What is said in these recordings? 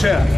Польши.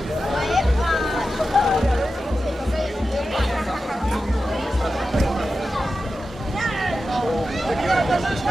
eu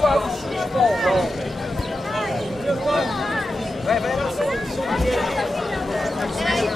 parti se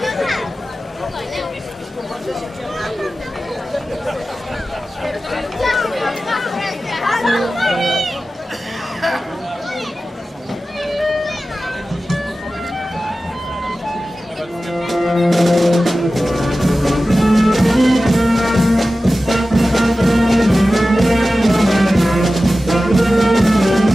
calhar logo. Ó,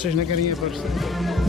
vocês não querem ir para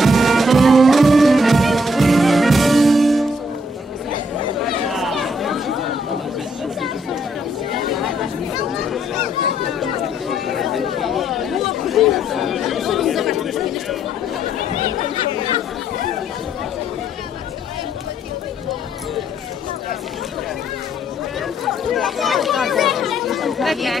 Ah,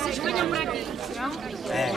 vocês na carinha para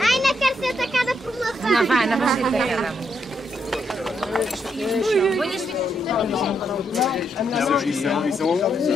Ai, não quero ser atacada por uma rã. Não vai, não vai ser dela.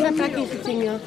Vai para aqui, Fitinho.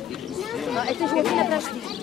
Estas minhas filhas atrás de ti.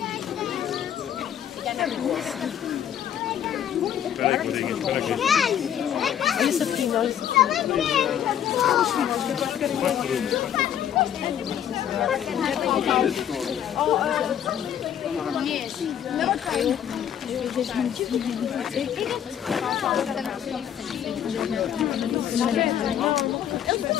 Espera aí, Codinha, espera aqui. Olha essa pequena, olha essa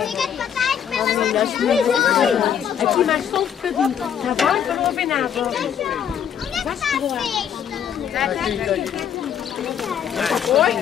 Liga-te para trás pela televisão. Aqui mais só um bocadinho, está bem? Para não haver nada. Onde é que está a festa? Oi?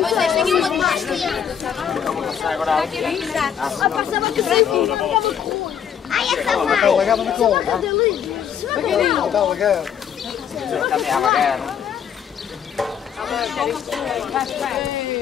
Vocês têm uma de plástico. Ah, passava que foi Ai, essa vai. Está legado no colo. Está legado. Ai, coisinha.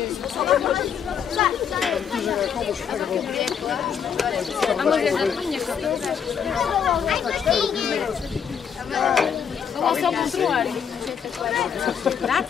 Vamos só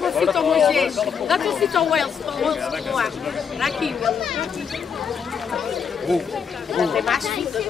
uma fita ao Moisés. Dá-te uma fita ao Wells. Para o. Para aqui. Tem mais fitas.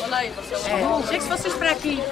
Olha aí, é. Chegue-se vocês para aqui.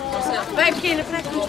Vai, pequena, para aqui.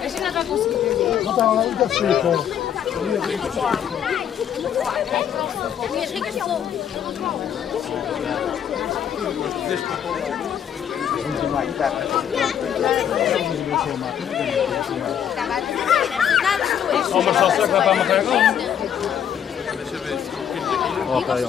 A gente não vai conseguir. Minhas ricas são. Ó, Marcelo, será que dá para amarrar agora? Ok, ó.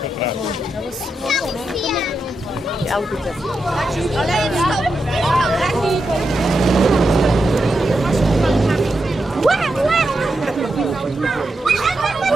Para trás. Olha aí, Ué, ué.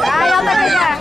Ai, ela vai ganhar.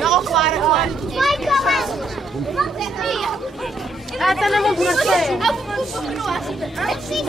Não, Clara, Clara. Vai, Clara. Ah, do Marcelo. Sim.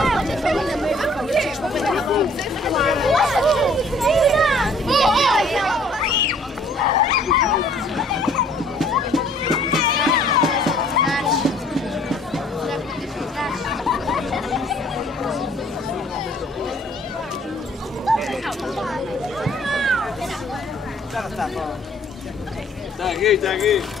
Está aqui, está aqui.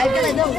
来个人都无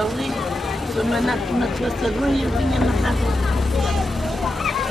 ali, também na, e eu vinha na casa.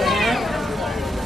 É?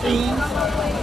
Sim.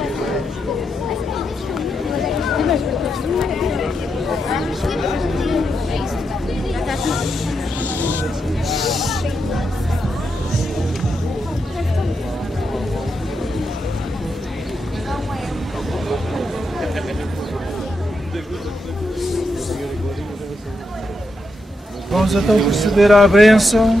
Vamos então proceder à bênção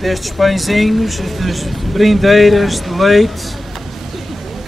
destes pãezinhos, das brindeiras de leite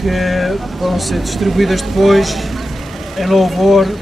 que vão ser distribuídas depois em louvor do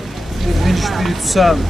Divino Espírito Santo,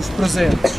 os presentes.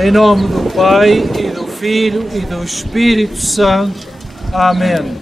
Em nome do Pai e do Filho e do Espírito Santo. Amém.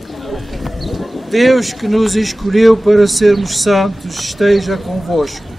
Deus que nos escolheu para sermos santos esteja convosco.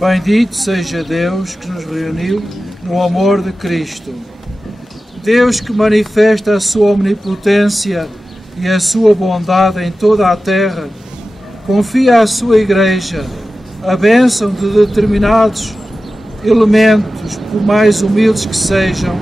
Bendito seja Deus que nos reuniu no amor de Cristo. Deus que manifesta a sua omnipotência e a sua bondade em toda a terra, confia à sua Igreja a bênção de determinados elementos, por mais humildes que sejam,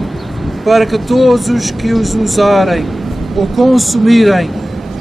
para que todos os que os usarem ou consumirem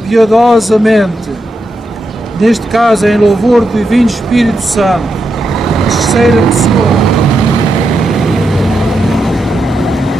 piedosamente, neste caso em louvor do Divino Espírito Santo, terceira pessoa,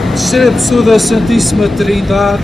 terceira pessoa da Santíssima Trindade,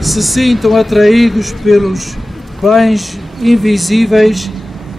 se sintam atraídos pelos bens invisíveis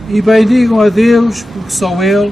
e bendigam a Deus, porque só Ele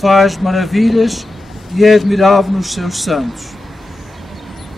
faz maravilhas e é admirável nos seus santos.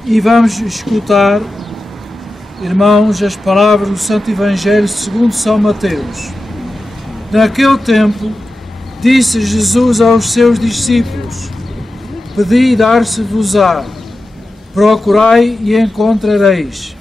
E vamos escutar, irmãos, as palavras do Santo Evangelho segundo São Mateus. Naquele tempo, disse Jesus aos seus discípulos: Pedi e dar-se-vos-á, procurai e encontrareis,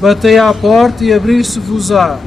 batei à porta e abrir-se-vos-á,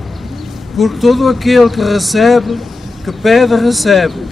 porque todo aquele que recebe, que pede, recebe,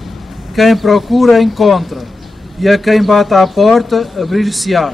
quem procura, encontra, e a quem bate à porta, abrir-se-á.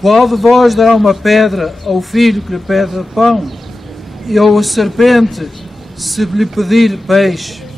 Qual de vós dará uma pedra ao filho que lhe pede pão, e ou a serpente, se lhe pedir peixe?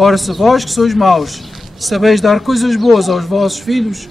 Ora, se vós que sois maus, sabeis dar coisas boas aos vossos filhos,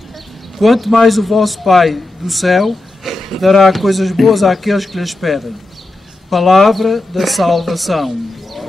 quanto mais o vosso Pai do céu dará coisas boas àqueles que lhes pedem. Palavra da salvação.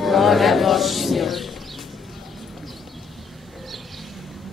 Glória a vós, Senhor.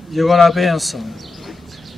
E agora a bênção.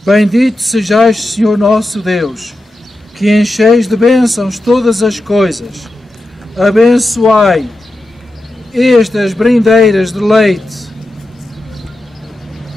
Bendito sejais, Senhor nosso Deus, que encheis de bênçãos todas as coisas. Abençoai estas brindeiras de leite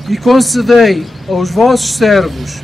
e concedei aos vossos servos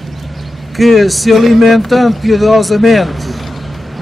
que, se alimentando piedosamente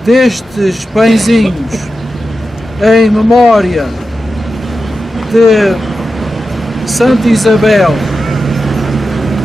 destes pãezinhos, em memória de Santa Isabel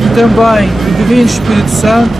e também do Divino Espírito Santo,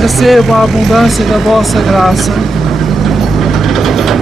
recebam a abundância da vossa graça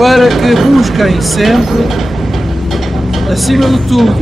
para que busquem sempre, acima de tudo,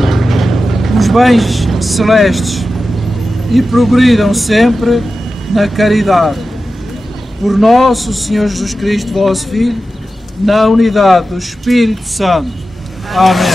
os bens celestes e progridam sempre na caridade. Por nosso Senhor Jesus Cristo, vosso Filho, na unidade do Espírito Santo. Amém.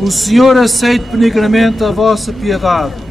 O Senhor aceite benignamente a vossa piedade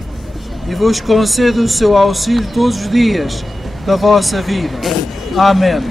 e vos conceda o seu auxílio todos os dias da vossa vida. Amém.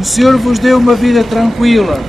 O Senhor vos dê uma vida tranquila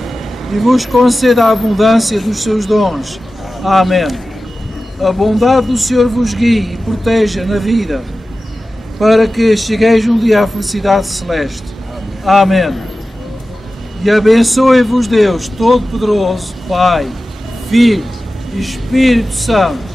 e vos conceda a abundância dos seus dons. Amém. A bondade do Senhor vos guie e proteja na vida, para que chegueis um dia à felicidade celeste. Amém. E abençoe-vos Deus Todo-Poderoso, Pai, Filho e Espírito Santo.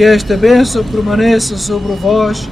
Que esta bênção permaneça sobre vós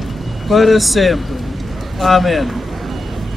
para sempre. Amém.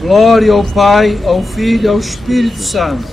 Glória ao Pai, ao Filho ao Espírito Santo,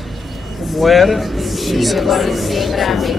como era, Agora e sempre. Amém.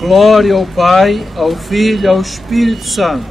Glória ao Pai, ao Filho ao Espírito Santo.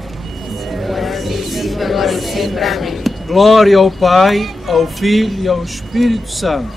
Agora e sempre. Amém. Glória ao Pai, ao Filho e ao Espírito Santo.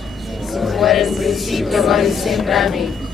Como era no princípio, agora e sempre. Amém.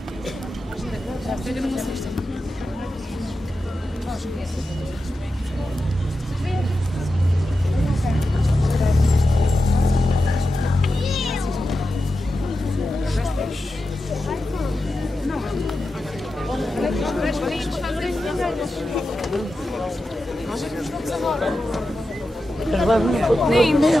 name.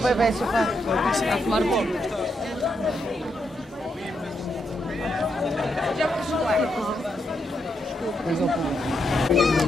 É que está bebê? A fumar bolo.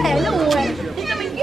É, não é. E também que